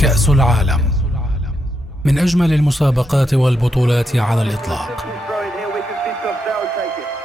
كأس العالم من أجمل المسابقات والبطولات على الإطلاق.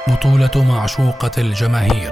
بطولة معشوقة الجماهير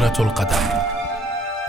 كرة القدم.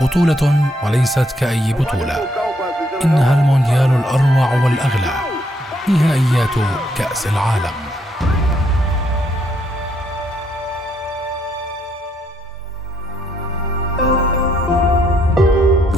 بطولة وليست كأي بطولة. إنها المونديال الأروع والأغلى نهائيات كأس العالم.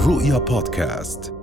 رؤيا بودكاست.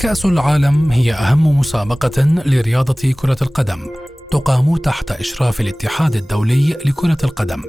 كأس العالم هي أهم مسابقة لرياضة كرة القدم تقام تحت إشراف الاتحاد الدولي لكرة القدم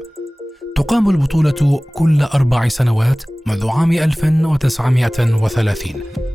تقام البطولة كل أربع سنوات منذ عام 1930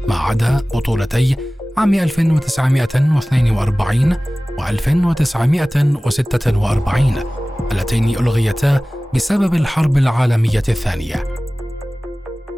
ما عدا بطولتي عام 1942 و 1946 اللتين ألغيتا بسبب الحرب العالمية الثانية.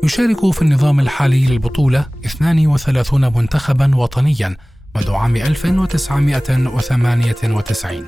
يشارك في النظام الحالي للبطولة 32 منتخبا وطنيا منذ عام 1998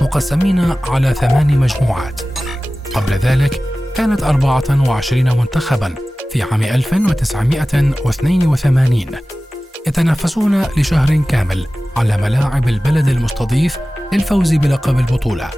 مقسمين على ثمان مجموعات. قبل ذلك كانت 24 منتخبا في عام 1982 يتنافسون لشهر كامل على ملاعب البلد المستضيف للفوز بلقب البطولة.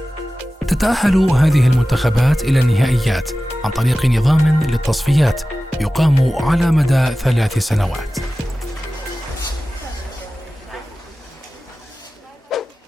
تتأهل هذه المنتخبات إلى النهائيات عن طريق نظام للتصفيات يقام على مدى ثلاث سنوات.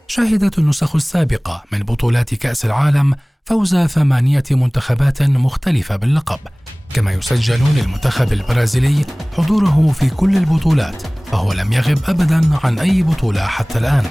شهدت النسخ السابقة من بطولات كأس العالم فوز ثمانية منتخبات مختلفة باللقب، كما يسجل للمنتخب البرازيلي حضوره في كل البطولات، فهو لم يغب أبدا عن أي بطولة حتى الآن،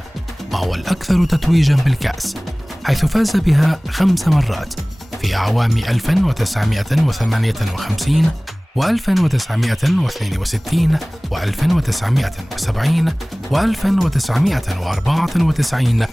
وهو الأكثر تتويجا بالكأس حيث فاز بها خمس مرات في أعوام 1958 و 1962 و 1970 و 1994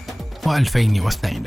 و 2002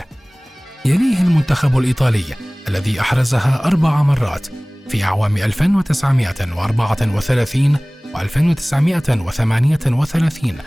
يليه المنتخب الإيطالي الذي أحرزها أربع مرات في أعوام 1934 و 1938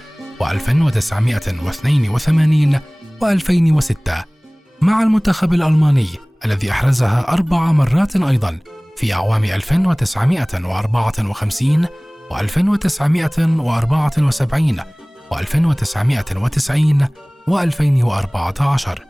و 1982 و 2006 مع المنتخب الألماني الذي أحرزها أربع مرات أيضا في أعوام 1954 و 1974 و 1990 و 2014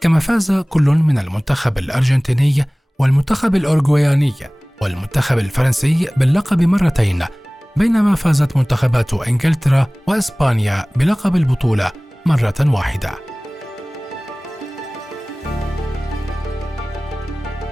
كما فاز كل من المنتخب الأرجنتيني والمنتخب الأورغوياني والمنتخب الفرنسي باللقب مرتين بينما فازت منتخبات إنجلترا وإسبانيا بلقب البطولة مرة واحدة.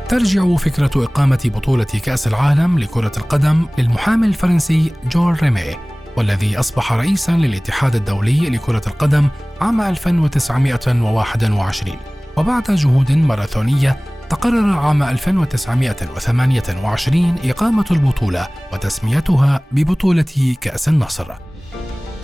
ترجع فكرة إقامة بطولة كأس العالم لكرة القدم للمحامي الفرنسي جون ريمي والذي أصبح رئيسا للاتحاد الدولي لكرة القدم عام 1921 وبعد جهود ماراثونية تقرر عام 1928 إقامة البطولة وتسميتها ببطولة كأس النصر.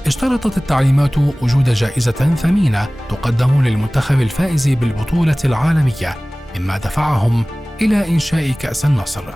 اشترطت التعليمات وجود جائزة ثمينة تقدم للمنتخب الفائز بالبطولة العالمية مما دفعهم إلى إنشاء كأس النصر.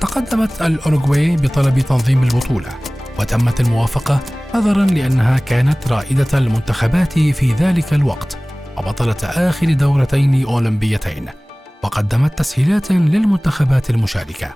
تقدمت الأوروغواي بطلب تنظيم البطولة وتمت الموافقة نظرا لأنها كانت رائدة المنتخبات في ذلك الوقت وبطلة آخر دورتين أولمبيتين وقدمت تسهيلات للمنتخبات المشاركة.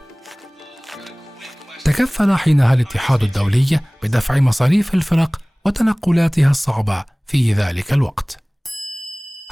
تكفل حينها الاتحاد الدولي بدفع مصاريف الفرق وتنقلاتها الصعبة في ذلك الوقت.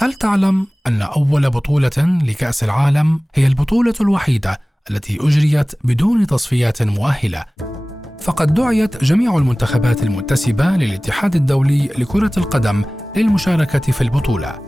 هل تعلم أن أول بطولة لكأس العالم هي البطولة الوحيدة التي أجريت بدون تصفيات مؤهلة؟ فقد دعيت جميع المنتخبات المنتسبة للاتحاد الدولي لكرة القدم للمشاركة في البطولة.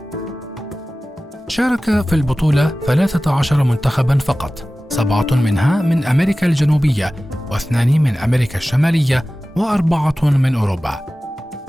شارك في البطولة 13 منتخبا فقط، سبعة منها من أمريكا الجنوبية، واثنان من أمريكا الشمالية، وأربعة من أوروبا.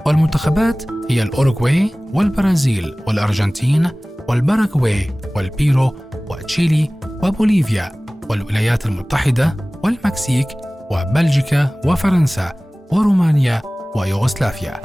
والمنتخبات هي الأوروغواي والبرازيل والأرجنتين والباراغواي والبيرو وتشيلي وبوليفيا والولايات المتحدة والمكسيك وبلجيكا وفرنسا ورومانيا ويوغوسلافيا.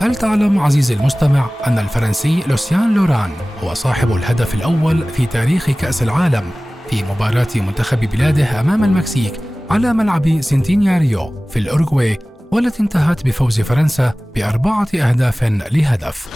هل تعلم عزيزي المستمع أن الفرنسي لوسيان لوران هو صاحب الهدف الأول في تاريخ كأس العالم في مباراة منتخب بلاده أمام المكسيك على ملعب سنتينياريو في الأوروغواي والتي انتهت بفوز فرنسا بأربعة أهداف لهدف.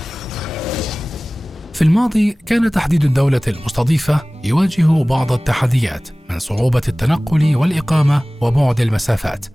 في الماضي كان تحديد الدولة المستضيفة يواجه بعض التحديات من صعوبة التنقل والإقامة وبعد المسافات.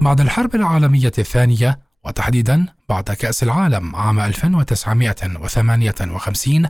بعد الحرب العالمية الثانية وتحديدا بعد كأس العالم عام 1958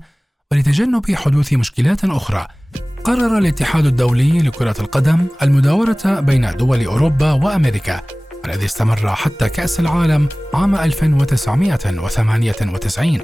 ولتجنب حدوث مشكلات أخرى. قرر الاتحاد الدولي لكرة القدم المداورة بين دول أوروبا وأمريكا الذي استمر حتى كأس العالم عام 1998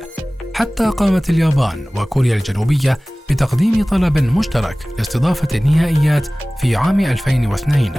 حتى قامت اليابان وكوريا الجنوبية بتقديم طلب مشترك لاستضافة النهائيات في عام 2002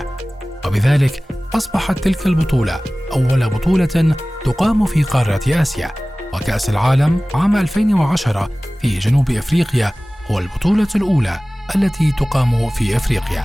وبذلك أصبحت تلك البطولة أول بطولة تقام في قارة آسيا. وكأس العالم عام 2010 في جنوب أفريقيا هو البطولة الأولى التي تقام في أفريقيا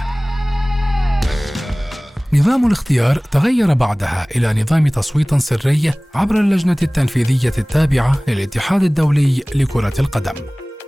نظام الاختيار تغير بعدها إلى نظام تصويت سري عبر اللجنة التنفيذية التابعة للاتحاد الدولي لكرة القدم.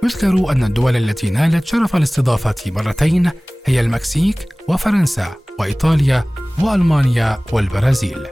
يذكر أن الدول التي نالت شرف الاستضافة مرتين هي المكسيك وفرنسا وإيطاليا وألمانيا والبرازيل.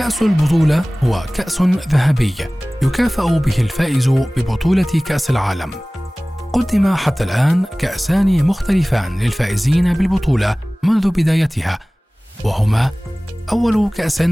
كأس البطولة هو كأس ذهبي يكافأ به الفائز ببطولة كأس العالم. قدم حتى الآن كأسان مختلفان للفائزين بالبطولة منذ بدايتها وهما أول كأس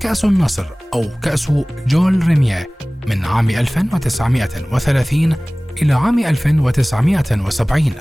كأس النصر أو كأس جول ريميه من عام 1930 إلى عام 1970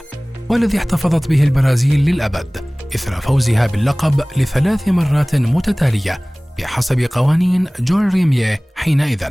والذي احتفظت به البرازيل للأبد إثر فوزها باللقب لثلاث مرات متتالية بحسب قوانين جول ريمية حينئذ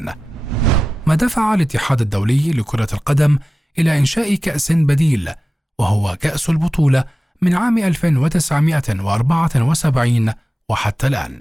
ما دفع الاتحاد الدولي لكرة القدم إلى إنشاء كأس بديل وهو كأس البطولة من عام 1974 وحتى الآن.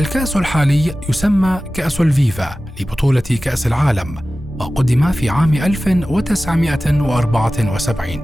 الكأس الحالي يسمى كأس الفيفا لبطولة كأس العالم وقدم في عام 1974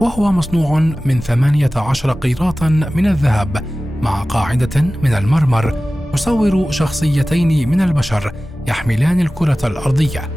وهو مصنوع من 18 قيراطا من الذهب مع قاعدة من المرمر يصور شخصيتين من البشر يحملان الكرة الأرضية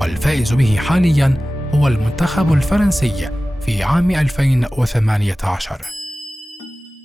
والفائز به حاليا هو المنتخب الفرنسي في عام 2018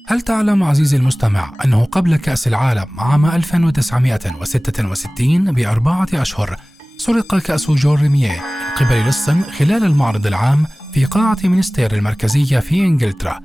هل تعلم عزيزي المستمع أنه قبل كأس العالم عام 1966 بأربعة أشهر سرق كأس جوريميه من قبل لص خلال المعرض العام في قاعة مينستير المركزية في إنجلترا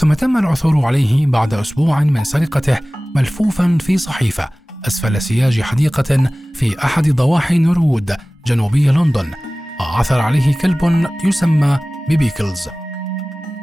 ثم تم العثور عليه بعد أسبوع من سرقته ملفوفا في صحيفة أسفل سياج حديقة في أحد ضواحي نورود جنوبي لندن. وعثر عليه كلب يسمى ببيكلز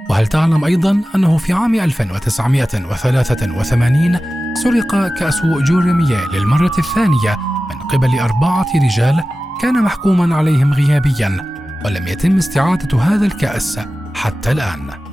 وهل تعلم أيضا أنه في عام 1983 سرق كأس جوريمية للمرة الثانية من قبل أربعة رجال كان محكوما عليهم غيابيا ولم يتم استعادة هذا الكأس حتى الآن.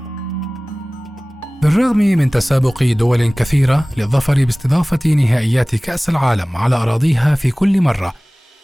بالرغم من تسابق دول كثيرة للظفر باستضافة نهائيات كأس العالم على أراضيها في كل مرة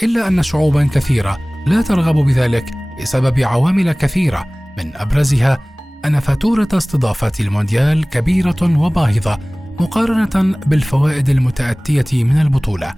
إلا أن شعوبا كثيرة لا ترغب بذلك بسبب عوامل كثيرة من أبرزها أن فاتورة استضافة المونديال كبيرة وباهظة مقارنة بالفوائد المتأتية من البطولة.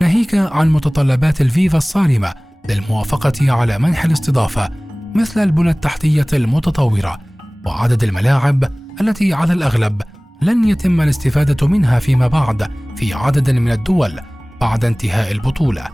ناهيك عن متطلبات الفيفا الصارمة للموافقة على منح الاستضافة مثل البنى التحتية المتطورة وعدد الملاعب التي على الأغلب لن يتم الاستفادة منها فيما بعد في عدد من الدول بعد انتهاء البطولة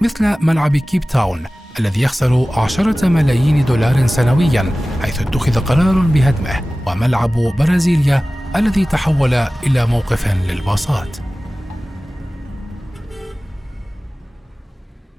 مثل ملعب كيب تاون الذي يخسر عشرة ملايين دولار سنويا حيث اتخذ قرار بهدمه وملعب برازيليا الذي تحول إلى موقف للباصات.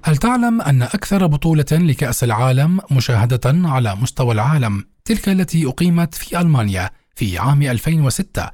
هل تعلم أن أكثر بطولة لكأس العالم مشاهدة على مستوى العالم تلك التي أقيمت في ألمانيا في عام 2006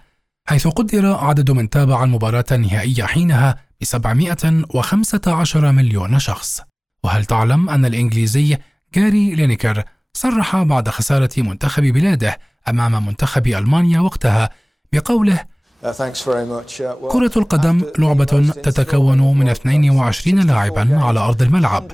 حيث قدر عدد من تابع المباراة النهائية حينها ب 715 مليون شخص. وهل تعلم أن الإنجليزي جاري لينيكر صرح بعد خسارة منتخب بلاده أمام منتخب ألمانيا وقتها بقوله uh, uh, كرة القدم لعبة تتكون من 22 لاعبا على أرض الملعب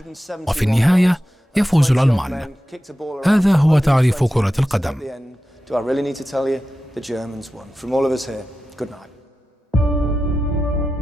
وفي النهاية يفوز الألمان. هذا هو تعريف كرة القدم.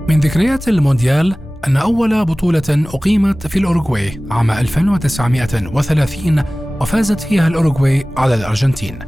من ذكريات المونديال أن أول بطولة أقيمت في الأوروغواي عام 1930 وفازت فيها الأوروغواي على الأرجنتين.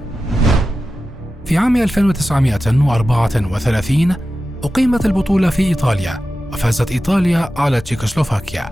في عام 1934 أقيمت البطولة في إيطاليا وفازت إيطاليا على تشيكوسلوفاكيا.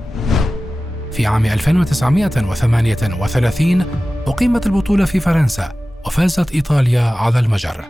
في عام 1938 أقيمت البطولة في فرنسا وفازت إيطاليا على المجر.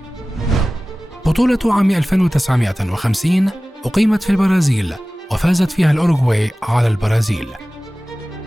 بطولة عام 1950 أقيمت في البرازيل وفازت فيها الأوروغواي على البرازيل.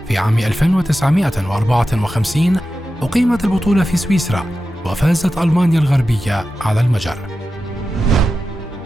في عام 1954 أقيمت البطولة في سويسرا وفازت ألمانيا الغربية على المجر.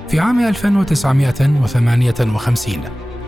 في عام 1958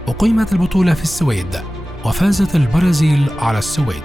أقيمت البطولة في السويد وفازت البرازيل على السويد.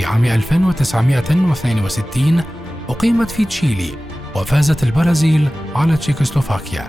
في عام 1962 أقيمت في تشيلي وفازت البرازيل على تشيكوسلوفاكيا.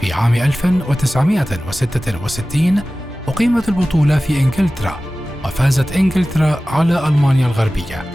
في عام 1966 أقيمت البطولة في إنجلترا وفازت إنجلترا على ألمانيا الغربية.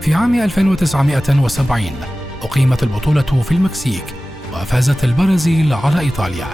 في عام 1970 أقيمت البطولة في المكسيك وفازت البرازيل على إيطاليا.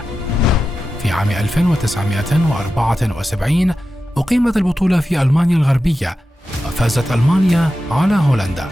في عام 1974 أقيمت البطولة في ألمانيا الغربية وفازت ألمانيا على هولندا.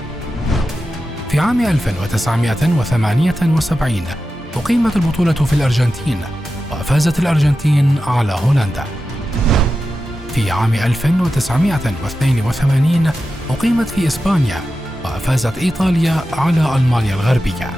في عام 1978 أقيمت البطولة في الأرجنتين وفازت الأرجنتين على هولندا. في عام 1982 أقيمت في إسبانيا وفازت إيطاليا على ألمانيا الغربية.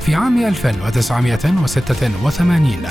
في عام 1986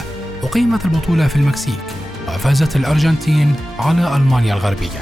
أقيمت البطولة في المكسيك وفازت الأرجنتين على ألمانيا الغربية.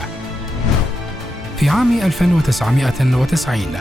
في عام 1990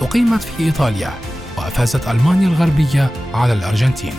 أقيمت في إيطاليا وفازت ألمانيا الغربية على الأرجنتين.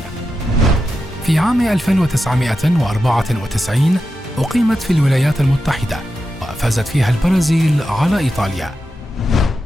في عام 1994 أقيمت في الولايات المتحدة وفازت فيها البرازيل على إيطاليا.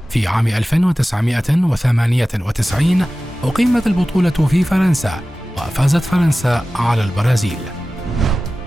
في عام 1998 أقيمت البطولة في فرنسا وفازت فرنسا على البرازيل.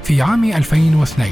في عام 2002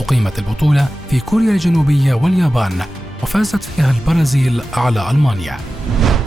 أقيمت البطولة في كوريا الجنوبية واليابان وفازت فيها البرازيل على ألمانيا.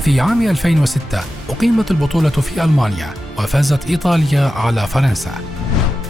في عام 2006 أقيمت البطولة في ألمانيا وفازت إيطاليا على فرنسا.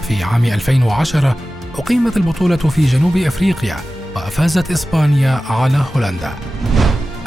في عام 2010 أقيمت البطولة في جنوب أفريقيا وفازت إسبانيا على هولندا.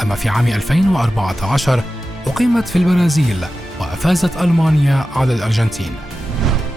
أما في عام 2014 أقيمت في البرازيل وفازت ألمانيا على الأرجنتين.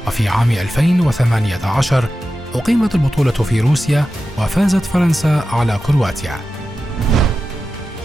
وفي عام 2018 أقيمت البطولة في روسيا وفازت فرنسا على كرواتيا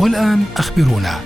والآن أخبرونا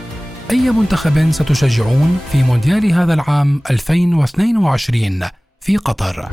أي منتخب ستشجعون في مونديال هذا العام 2022 في قطر؟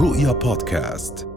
رؤيا بودكاست